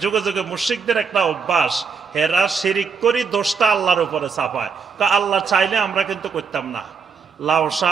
যুগে যুগে মুশিকদের একটা অভ্যাস, হেরা শিরিক করি দোষটা আল্লাহর উপরে চাপায়। তা আল্লাহ চাইলে আমরা কিন্তু করতাম না। লাউসা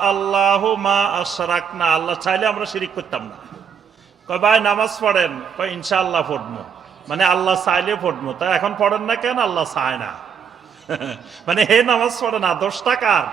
আল্লাহ মা আশরাক না আল্লাহ চাইলে আমরা শিরিক করতাম না। কয়, ভাই, নামাজ পড়েন। কয়, ইনশাআল্লাহ পড়ব। মানে আল্লাহ চাইলে পড়ব। তা এখন পড়েন না কেন? আল্লাহ চায় না। মানে হে নামাজ পড়ে না, দোষটা কার?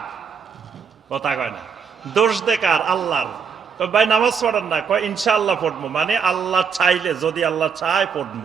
কথা কয় না। দোষ দে কার? আল্লাহর। কয় ভাই, নামাজ পড়েন না। কয়, ইনশাআল্লাহ পড়ব। মানে আল্লাহ চাইলে, যদি আল্লাহ চায় পড়ব।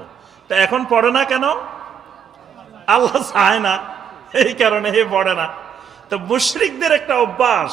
তা এখন পড়ে না কেন? আল্লাহ চায় না। এই কারণে হে পড়ে না। তো মুশরিকদের একটা অভ্যাস,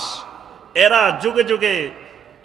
এরা যুগে যুগে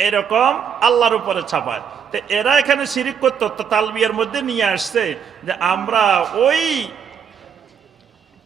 এরকম আল্লাহর উপরে ছাপায় তো এরা এখানে শিরিক করতো, তো তালবিয়ার মধ্যে নিয়ে আসছে যে আমরা ওই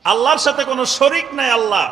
আল্লাহর সাথে কোনো শরিক নাই আল্লাহ।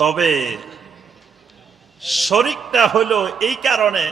তবে শরিকটা হলো এই কারণে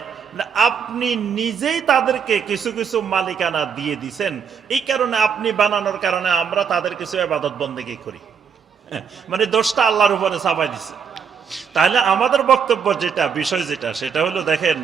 আপনি নিজেই তাদেরকে কিছু কিছু মালিকানা দিয়ে দিছেন। এই কারণে আপনি বানানোর কারণে আমরা তাদের কিছু আবাদত বন্দেগী করি। হ্যাঁ, মানে দোষটা আল্লাহর উপরে চাপাই দিছে। তাহলে আমাদের বক্তব্য যেটা বিষয় যেটা সেটা হলো দেখেন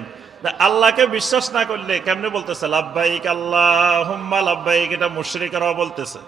আল্লাহকে বিশ্বাস না করলে কেমনে বলতেছে লাভবাইক আল্লাহ হুম্মা লাভবাইক এটা মুশরিকরাও বলতেছে।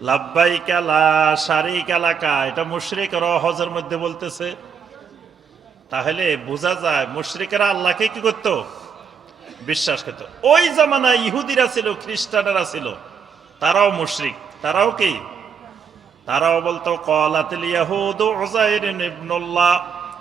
লাভবাইক আলা শারিক আলাকা এটা মুশরিকরাও হজের মধ্যে বলতেছে। তাহলে বোঝা যায় মুশরিকেরা আল্লাহকে কি করত? বিশ্বাস করত। ওই জামানায় ইহুদিরা ছিল, খ্রিস্টানেরা ছিল, তারাও মুশরিক। তারাও কি? তারাও বলতো, কলাতিল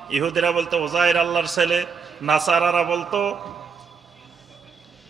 ইহুদিরা বলতো ওজাইর আল্লাহর ছেলে। নাসারারা বলতো,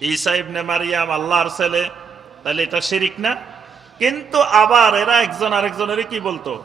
ঈসা ইবনে মারিয়াম আল্লাহর ছেলে। তাহলে এটা শিরিক না? কিন্তু আবার এরা একজন আরেকজনের কি বলতো?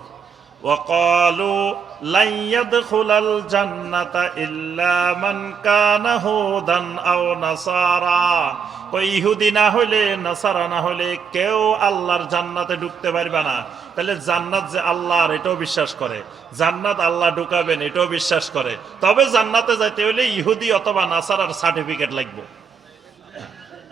وقالوا لن يدخل الجنة إلا من كان هودا أو نصارى কই ইহুদি না হলে নাসারা না হলে কেউ আল্লাহর জান্নাতে ঢুকতে পারবে না তাহলে জান্নাত যে আল্লাহর এটাও বিশ্বাস করে জান্নাত আল্লাহ ঢুকাবেন এটাও বিশ্বাস করে তবে জান্নাতে যাইতে হলে ইহুদি অথবা নাসারার সার্টিফিকেট লাগবে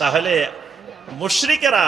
তাহলে মুশরিকেরা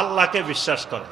আল্লাহকে বিশ্বাস করে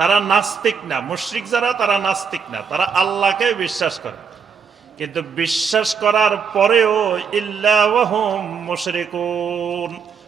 তারা নাস্তিক না, মুশ্রিক যারা, তারা নাস্তিক না, তারা আল্লাহকে বিশ্বাস করে। কিন্তু বিশ্বাস করার পরেও ইল্লাহম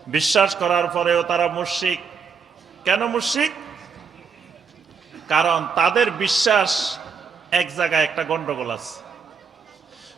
বিশ্বাস করার পরেও তারা মুশরিক। কেন মুশরিক? কারণ তাদের বিশ্বাস এক জায়গায় একটা গন্ডগোল আছে।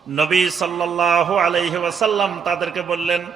নবী সাল্লাল্লাহু আলাইহি ওয়াসাল্লাম তাদেরকে বললেন,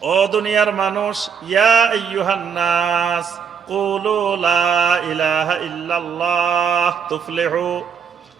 ও দুনিয়ার মানুষ, ইয়া আইয়ুহান নাস কুলু লা ইলাহা ইল্লাল্লাহ তুফলিহু।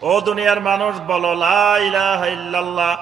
ও দুনিয়ার মানুষ বলো, লা ইলাহা ইল্লাল্লাহ,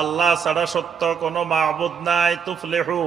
আল্লাহ ছাড়া সত্য কোনো মাহবুদ নাই, তুফলিহু।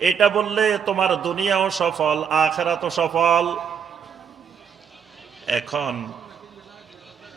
এটা বললে তোমার দুনিয়াও সফল, আখেরাতও সফল। এখন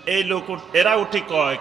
এই লোক এরা উঠি কয়,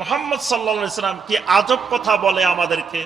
মোহাম্মদ সাল্লাহ ইসলাম কি আজব কথা বলে আমাদেরকে?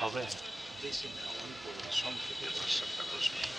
হবে?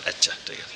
আচ্ছা ঠিক আছে।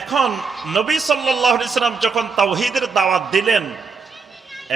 এখন নবী সাল্লাহ ইসলাম যখন তাওহিদের দাওয়াত দিলেন,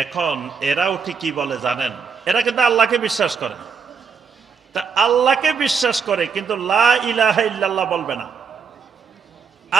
এখন এরা উঠি কি বলে জানেন? এরা কিন্তু আল্লাহকে বিশ্বাস করে তা আল্লাহকে বিশ্বাস করে, কিন্তু লা ইল্লাল্লাহ বলবে না।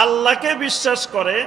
আল্লাহকে বিশ্বাস করে,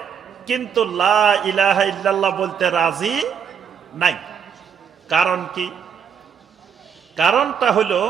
কিন্তু লা ইলাহা ইল্লাল্লাহ বলতে রাজি নাই। কারণ কি? কারণটা হলো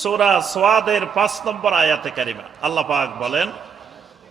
সোরা সোয়াদের পাঁচ নম্বর আয়াতে কারিমা। আল্লাহ পাক বলেন,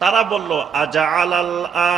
তারা বলল আজা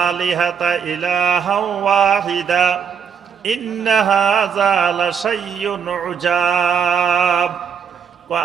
আলিহাতা ইলাহা ওয়াহিদা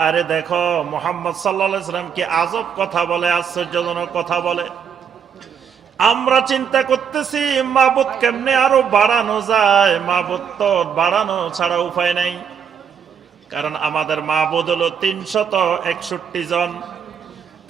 আরে দেখো, মোহাম্মদ সাল্লাল্লাহু আলাইহি সাল্লাম কি আজব কথা বলে, আশ্চর্যজনক কথা বলে। আমরা চিন্তা করতেছি, মাবুদ কেমনে আরও বাড়ানো যায়? মাবুদ তো বাড়ানো ছাড়া উপায় নাই। কারণ আমাদের মাবুদ হলো তিনশত একষট্টি জন।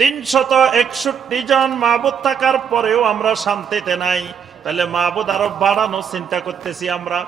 তিনশত একষট্টি জন মাবুদ থাকার পরেও আমরা শান্তিতে নাই। তাহলে মাবুদ আরও বাড়ানো চিন্তা করতেছি আমরা।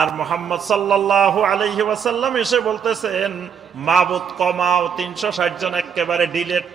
আর মোহাম্মদ সাল্লাহ আলহি ওয়াসাল্লাম এসে বলতেছেন মাবুদ কমাও, তিনশো ষাট জন একেবারে ডিলেট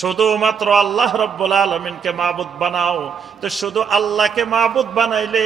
শুধুমাত্র আল্লাহ রব্বুল আলমিনকে মাহবুদ বানাও। তো শুধু আল্লাহকে মাহবুদ বানাইলে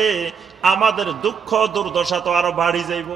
আমাদের দুঃখ দুর্দশা তো আরও বাড়ি যাইব।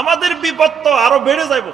আমাদের বিপদ তো আরও বেড়ে যাইব।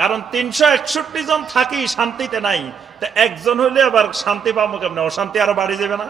কারণ তিনশো একষট্টি জন থাকি শান্তিতে নাই, তো একজন হইলে আবার শান্তি পাবো কেমন? অশান্তি আরও বাড়ি যাবে না?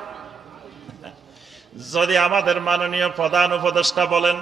যদি আমাদের মাননীয় প্রধান উপদেষ্টা বলেন,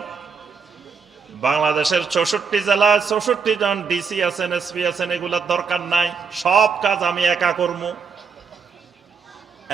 বাংলাদেশের চৌষট্টি জেলায় চৌষট্টি জন ডিসি আছেন, এসপি আছেন, এগুলোর দরকার নাই, সব কাজ আমি একা করব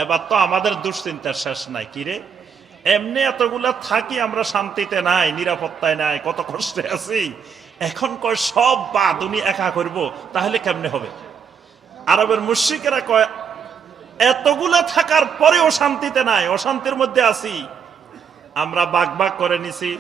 এবার তো আমাদের দুশ্চিন্তার শেষ নাই কিরে এমনি এতগুলা থাকি আমরা শান্তিতে নাই, নিরাপত্তায় নাই, কত কষ্টে আছি। এখন কয়, সব বাদ, উনি একা করব, তাহলে কেমনে হবে? আরবের মুশ্রিকেরা কয়, এতগুলা থাকার পরেও শান্তিতে নাই, অশান্তির মধ্যে আছি। আমরা বাগ বাগ করে নিছি,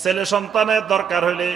ছেলে সন্তানের দরকার হলে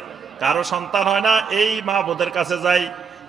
কারও সন্তান হয় না, এই মা বোধের কাছে যাই,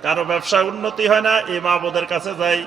কারও ব্যবসায় উন্নতি হয় না, এই মা বোধের কাছে যাই,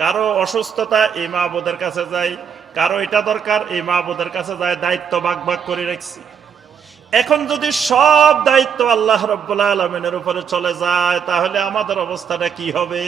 কারও অসুস্থতা, এই মা বোধের কাছে যাই কারও এটা দরকার এই মা বোধের কাছে যায় দায়িত্ব ভাগ ভাগ করে রাখছি। এখন যদি সব দায়িত্ব আল্লাহ রব্বুল্লাহ আলমিনের উপরে চলে যায় তাহলে আমাদের অবস্থাটা কি হবে?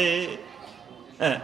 হ্যাঁ,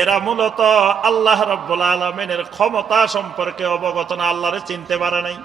এরা মূলত আল্লাহ রব্বুল আলমিনের ক্ষমতা সম্পর্কে অবগত না আল্লাহরে চিনতে পারে নাই।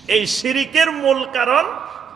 এই শিরিকের মূল কারণ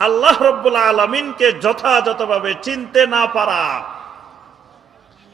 আল্লাহ রব্বুল আলমিনকে যথাযথভাবে চিনতে না পারা।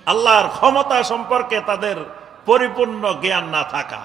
আল্লাহর ক্ষমতা সম্পর্কে তাদের পরিপূর্ণ জ্ঞান না থাকা।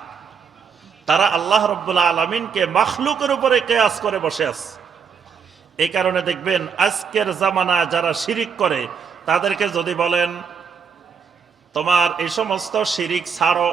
তারা আল্লাহ রব্বুল আলমিনকে মাখলুকের উপরে কেয়াস করে বসে আছে। এই কারণে দেখবেন আজকের জামানা যারা শিরিক করে, তাদেরকে যদি বলেন, তোমার এই সমস্ত শিরিক ছাড়ো।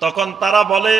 তখন তারা বলে,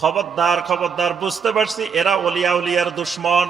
খবরদার খবরদার, বুঝতে পারছি এরা অলিয়া উলিয়ার দুশ্মন।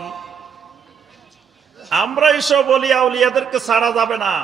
আমরা এইসব অলিয়া উলিয়াদেরকে ছাড়া যাবে না।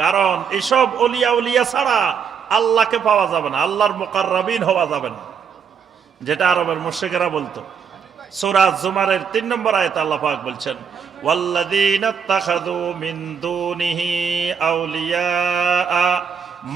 কারণ এসব অলিয়া উলিয়া ছাড়া আল্লাহকে পাওয়া যাবে না, আল্লাহর মোকাররাবিন হওয়া যাবে না। যেটা আরবের মুর্শিকেরা বলতো। সুরাজ জুমারের তিন নম্বর আয়ত আল্লাহ পাক বলছেন, ওয়াল্লাযীনা ইত্তাখাযু মিন দুনিহি আউলিয়া,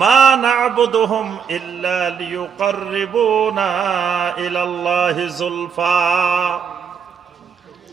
মা না'বুদুহুম ইল্লা লিয়ুকাররিবুনা ইলাল্লাহি যুলফা।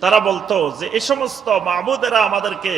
তারা বলতো যে এই সমস্ত মাহবুদেরা আমাদেরকে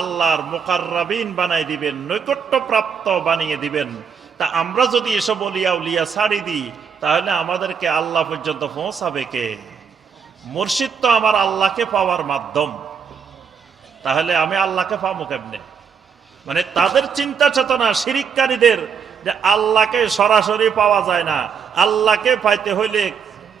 আল্লাহর মোকাররাবিন বানাই দিবেন নৈকট্য প্রাপ্ত বানিয়ে দিবেন। তা আমরা যদি এসব অলিয়া উলিয়া ছাড়ি দিই, তাহলে আমাদেরকে আল্লাহ পর্যন্ত পৌঁছাবে কে? মুর্শিদ তো আমার আল্লাহকে পাওয়ার মাধ্যম। তাহলে আমি আল্লাহকে পাবো কেমনে? মানে তাদের চিন্তা চেতনা শিরিককারীদের যে আল্লাহকে সরাসরি পাওয়া যায় না, আল্লাহকে পাইতে হইলে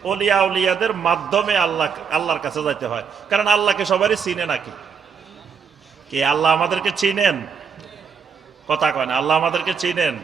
অলিয়া উলিয়াদের মাধ্যমে আল্লাহ, আল্লাহর কাছে যাইতে হয়। কারণ আল্লাহকে সবারই চিনে নাকি? কি আল্লাহ আমাদেরকে চিনেন? কথা কয় না, আল্লাহ আমাদেরকে চিনেন?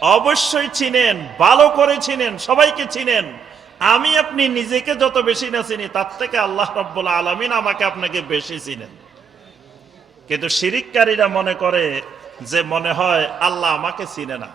অবশ্যই চিনেন, ভালো করে চিনেন, সবাইকে চিনেন। আমি, আপনি নিজেকে যত বেশি না চিনি, তার থেকে আল্লাহ রব্বুল আলমিন আমাকে আপনাকে বেশি চিনেন। কিন্তু শিরিককারীরা মনে করে যে মনে হয় আল্লাহ আমাকে চিনে না।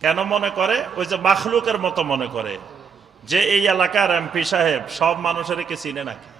কেন মনে করে? ওই যে মাখলুকের মতো মনে করে। যে এই এলাকার এমপি সাহেব, সব মানুষের কি চিনে নাকি?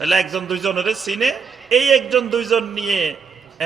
তাহলে একজন দুইজনের চিনে, এই একজন দুইজন নিয়ে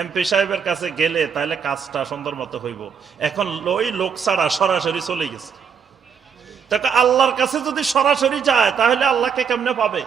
এমপি সাহেবের কাছে গেলে তাহলে কাজটা সুন্দর মতো হইব। এখন ওই লোক ছাড়া সরাসরি চলে গেছে। তাকে আল্লাহর কাছে যদি সরাসরি যায়, তাহলে আল্লাহকে কেমনে পাবে?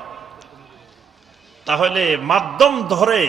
তাহলে মাধ্যম ধরে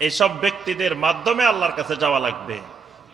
এইসব ব্যক্তিদের মাধ্যমে আল্লাহর কাছে যাওয়া লাগবে।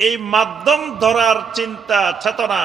এই মাধ্যম ধরার চিন্তা চেতনা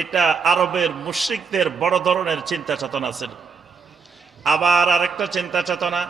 এটা আরবের মুশ্রিকদের বড় ধরনের চিন্তা চেতনা ছিল আবার আরেকটা চিন্তা চেতনা।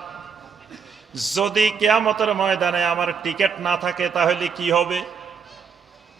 যদি কেয়ামতের ময়দানে আমার টিকিট না থাকে, তাহলে কি হবে?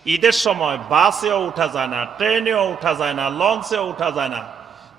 ঈদের সময় বাসেও উঠা যায় না, ট্রেনেও উঠা যায় না, লঞ্চেও উঠা যায় না।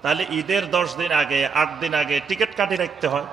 তাহলে ঈদের দশ দিন আগে, আট দিন আগে টিকিট কাটি রাখতে হয়।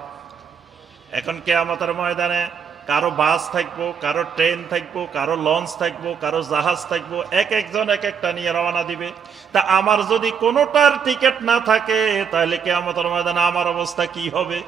এখন কেয়ামতের ময়দানে কারও বাস থাকব, কারও ট্রেন থাকব, কারও লঞ্চ থাকব, কারও জাহাজ থাকব, এক একজন এক একটা নিয়ে রওনা দিবে। তা আমার যদি কোনোটার টিকিট না থাকে, তাহলে কেয়ামতের ময়দানে আমার অবস্থা কি হবে?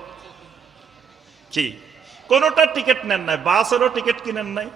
কি কোনোটার টিকিট নেন নাই, বাসেরও টিকিট কিনেন নাই,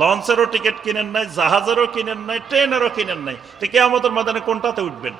লঞ্চেরও টিকিট কিনেন নাই, জাহাজেরও কিনেন নাই, ট্রেনেরও কিনেন নাই। তো কেয়ামতের ময়দানে কোনটাতে উঠবেন?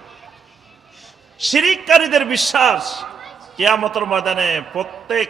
শিরিককারীদের বিশ্বাস, কেয়ামতর ময়দানে প্রত্যেক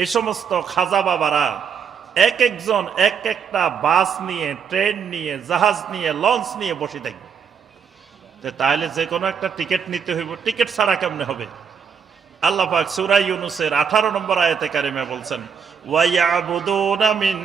এই সমস্ত খাজা বাবারা এক একজন এক একটা বাস নিয়ে, ট্রেন নিয়ে, জাহাজ নিয়ে, লঞ্চ নিয়ে বসে থাকবে। তো তাহলে যে কোনো একটা টিকিট নিতে হইব। টিকিট ছাড়া কেমনে হবে? আল্লাহ পাক সূরা ইউনুসের 18 নম্বর আয়াতে কারিমে বলছেন ওয়া ইয়াবুদুনা মিন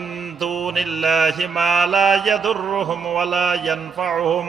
দুনিল্লাহি মা লা ইয়াদুররুহুম ওয়া ইয়ানফাউহুম।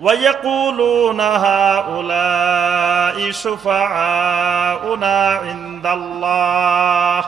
ইয়াকুলুনা হাউলাই শুফাআউনা ইনদাল্লাহ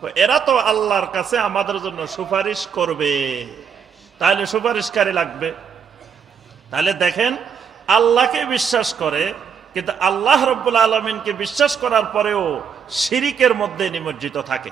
তো এরা তো আল্লাহর কাছে আমাদের জন্য সুপারিশ করবে। তাহলে সুপারিশকারী লাগবে। তাহলে দেখেন, আল্লাহকে বিশ্বাস করে, কিন্তু আল্লাহ রব্বুল আলমিনকে বিশ্বাস করার পরেও শিরিকের মধ্যে নিমজ্জিত থাকে।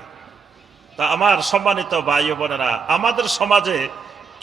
তা আমার সম্মানিত ভাই বোনেরা, আমাদের সমাজে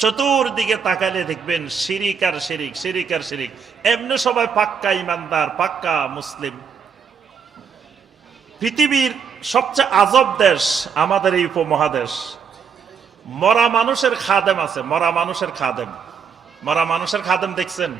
চতুর্দিকে তাকালে দেখবেন শিরিক আর শিরিক শিরিক আর শিরিক। এমনি সবাই পাক্কা ইমানদার, পাক্কা মুসলিম। পৃথিবীর সবচেয়ে আজব দেশ আমাদের এই উপমহাদেশ। মরা মানুষের খাদেম আছে, মরা মানুষের খাদেম। মরা মানুষের খাদেম দেখছেন?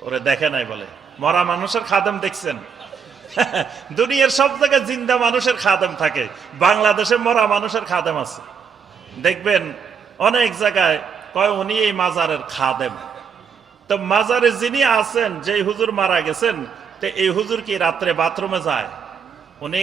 ওরে দেখে নাই বলে। মরা মানুষের খাদেম দেখছেন? দুনিয়ার সব জায়গায় জিন্দা মানুষের খাদেম থাকে। বাংলাদেশে মরা মানুষের খাদেম আছে। দেখবেন অনেক জায়গায় কয়, উনি এই মাজারের খাদেম। তো মাজারে যিনি আছেন যে হুজুর মারা গেছেন, তো এই হুজুর কি রাত্রে বাথরুমে যায়? উনি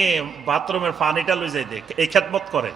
বাথরুমের পানিটা লই যাই দেখ এই খেদমত করে।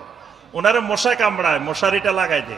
ওনারে মশা কামড়ায়, মশারিটা লাগাই দে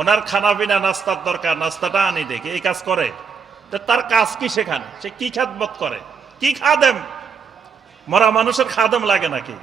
ওনার খানা পিনা নাস্তার দরকার, নাস্তাটা আনি দেখে এই কাজ করে। তো তার কাজ কি সেখানে? সে কি খেদমত করে? কি খাদেম? মরা মানুষের খাদেম লাগে নাকি?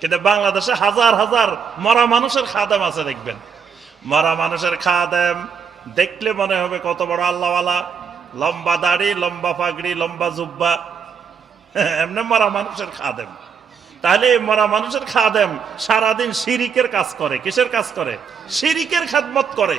কিন্তু বাংলাদেশে হাজার হাজার মরা মানুষের খাদেম আছে, দেখবেন। মরা মানুষের খাওয়া খাদেম দেখলে মনে হবে কত বড় আল্লাহওয়ালা। লম্বা দাড়ি, লম্বা পাগড়ি লম্বা জুব্বা। এমনি মরা মানুষের খাদেম তাহলে মরা মানুষের খাওয়া খাদেম সারাদিন শিরিকের কাজ করে। কিসের কাজ করে? শিরিকের খাদমত করে।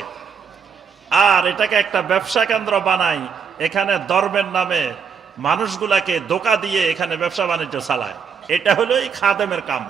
আর এটাকে একটা ব্যবসা কেন্দ্র বানাই। এখানে ধর্মের নামে মানুষগুলাকে দোকা দিয়ে এখানে ব্যবসা বাণিজ্য চালায়। এটা হলো এই খাদেমের কাম।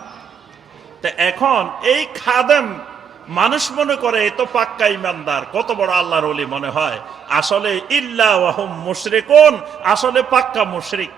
তা এখন এই খাদেম মানুষ মনে করে, এ তো পাক্কা ইমানদার। কত বড় আল্লাহর ওলি মনে হয়। আসলে ইল্লা ওয়াহুম মুশরিকুন, আসলে পাক্কা মুশরিক।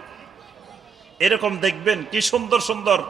এরকম দেখবেন, কি সুন্দর সুন্দর।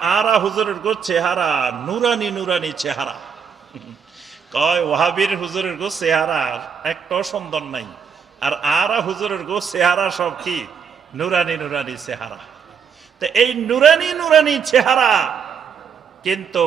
আরা হুজুরের গো চেহারা, নুরানি নুরানি চেহারা। কয় ওহাবির হুজুরের গো চেহারা, একটাও সুন্দর নাই। আর, আরা হুজুরের গো চেহারা সব কি? নুরানি নুরানি চেহারা। তো এই নুরানি নুরানি চেহারা কিন্তু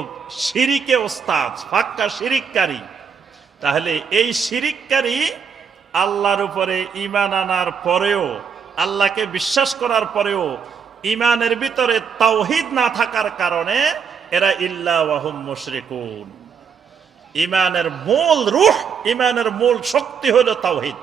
শিরিকে ওস্তাদ, ফাক্কা শিরিককারী। তাহলে এই শিরিককারী আল্লাহর উপরে ইমান আনার পরেও, আল্লাহকে বিশ্বাস করার পরেও ইমানের ভিতরে তাওহিদ না থাকার কারণে এরা ইল্লা ওয়াহুম মুশরিকুন। ইমানের মূল রুহ ইমানের মূল শক্তি হলো তাওহিদ।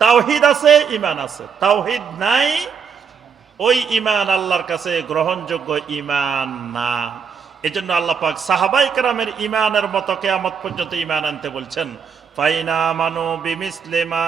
তাওহিদ আছে ইমান আছে। তাওহিদ নাই, ওই ইমান আল্লাহর কাছে গ্রহণযোগ্য ইমান না। এজন্য আল্লাহ পাক সাহাবাই কেরামের ইমানের মতো কেয়ামত পর্যন্ত ইমান আনতে বলছেন, ফাইনা মানো বিমিসলেমা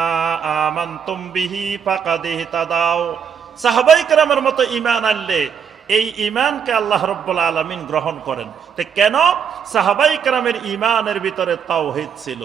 আমান্তুম বিহি ফাকাদিহি তাদাও সাহাবাই কেরামের মতো ইমান আনলে এই ইমানকে আল্লাহ রব্বুল আলমিন গ্রহণ করেন। তো কেন? সাহাবাই কেরামের ইমানের ভিতরে তাওহিদ ছিল।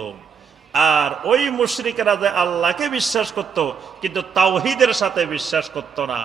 আর ওই মুশরিকেরা যে আল্লাহকে বিশ্বাস করত, কিন্তু তাওহিদের সাথে বিশ্বাস করত না।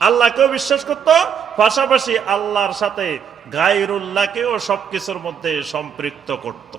আল্লাহকেও বিশ্বাস করত? পাশাপাশি আল্লাহর সাথে গায়রুল্লাহকেও সবকিছুর মধ্যে সম্পৃক্ত করত।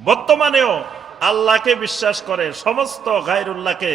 বর্তমানেও আল্লাহকে বিশ্বাস করে সমস্ত গায়রুল্লাহকে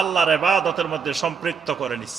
আল্লাহর এবাদতের মধ্যে সম্পৃক্ত করে নিস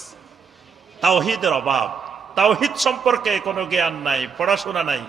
তাওহিদের অভাব। তাওহিদ সম্পর্কে কোনো জ্ঞান নাই, পড়াশোনা নাই,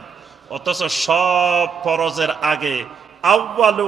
অথচ সব ফরজের আগে আউ্বালু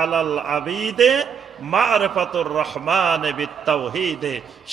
আলাল আবিদে মারফাতুর রহমান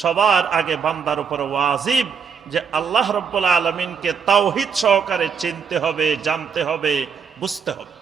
সবার আগে বান্দার উপর ওয়াজিব যে আল্লাহ রব্বুল আলমিনকে তাওহিদ সহকারে চিনতে হবে, জানতে হবে, বুঝতে হবে।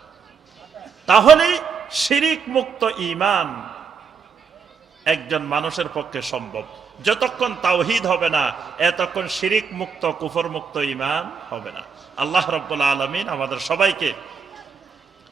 তাহলে শিরিক মুক্ত ইমান একজন মানুষের পক্ষে সম্ভব। যতক্ষণ তাওহিদ হবে না, এতক্ষণ শিরিক মুক্ত, কুফর মুক্ত ইমান হবে না। আল্লাহ রব্বুল আলমিন আমাদের সবাইকে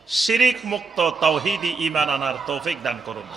শিরিক মুক্ত তাওহিদি ইমান আনার তৌফিক দান করুন।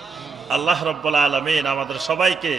আল্লাহ রব্বুল আলমিন আমাদের সবাইকে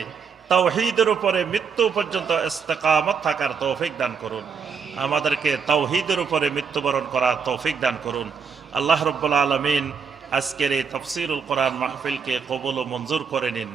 তাওহিদের উপরে মৃত্যু পর্যন্ত ইস্তেকামত থাকার তৌফিক দান করুন। আমাদেরকে তাওহিদের উপরে মৃত্যুবরণ করার তৌফিক দান করুন। আল্লাহ রব্বুল আলমিন আজকের এই তফসিরুল কোরআন মাহফিলকে কবল ও মঞ্জুর করে নিন।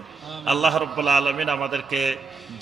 আল্লাহ রব্বুল্লা আলমিন আমাদেরকে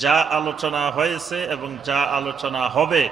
যা আলোচনা হয়েছে এবং যা আলোচনা হবে,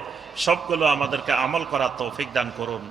সবগুলো আমাদেরকে আমল করার তৌফিক দান করুন।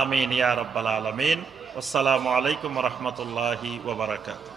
আমিন ইয়া রব্বাল আলমিন। আসসালামু আলাইকুম রহমতুল্লাহি ওবরাকাত